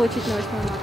получить на 8 марта?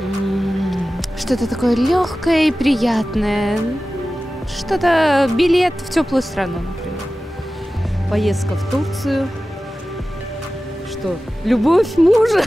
М, Что-то такое легкое и приятное. Что-то билет в теплую страну, например. Поездка в Турцию. Что? Любовь мужа.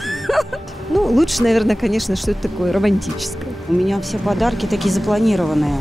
Ну, лучше, наверное, конечно, что-то такое романтическое. У меня все подарки такие запланированные.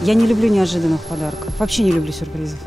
Я не люблю неожиданных подарков. Вообще не люблю сюрпризов.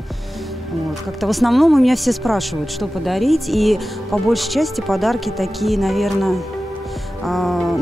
Вот. Как-то в основном у меня все спрашивают, что подарить. И по большей части подарки такие, наверное,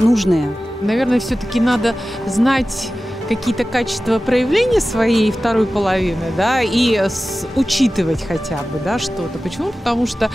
нужные. Наверное, все-таки надо знать какие-то качества проявления своей второй половины, да, и с- учитывать хотя бы, да, что-то. Почему? Потому что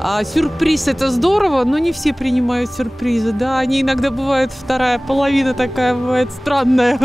а, сюрприз это здорово, но не все принимают сюрпризы, да, они иногда бывают, вторая половина такая бывает странная.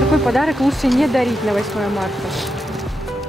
Какой подарок лучше не дарить на 8 марта?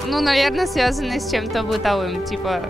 Ну, наверное, связанное с чем-то бытовым, типа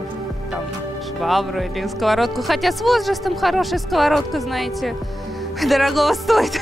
там швабру или сковородку. Хотя с возрастом хорошая сковородка, знаете, дорогого стоит.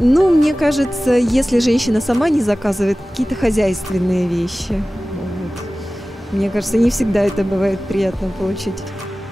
Ну, мне кажется, если женщина сама не заказывает какие-то хозяйственные вещи, вот. мне кажется, не всегда это бывает приятно получить.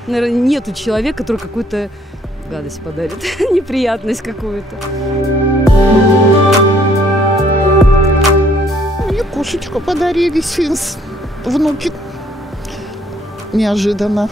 Наверное, нету человека, который какую-то гадость подарит. Неприятность какую-то. Мне кошечку подарили свинс, внуки. Неожиданно.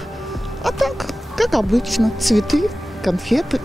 А так, как обычно, цветы, конфеты,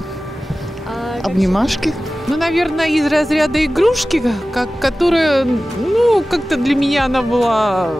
А обнимашки. Ну, наверное, из разряда игрушки, как, которая, ну, как-то для меня она была,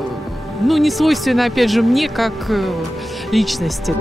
ну, не свойственна, опять же, мне, как э, личности.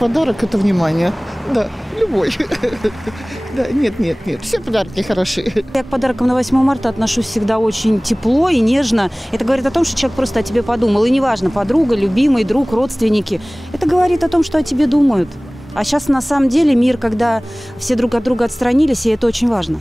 Подарок – это внимание. Да, любой. Да, нет, нет, нет, все подарки хороши. Я к подаркам на 8 марта отношусь всегда очень тепло и нежно. Это говорит о том, что человек просто о тебе подумал. И неважно, подруга, любимый, друг, родственники. Это говорит о том, что о тебе думают. А сейчас на самом деле мир, когда все друг от друга отстранились, и это очень важно.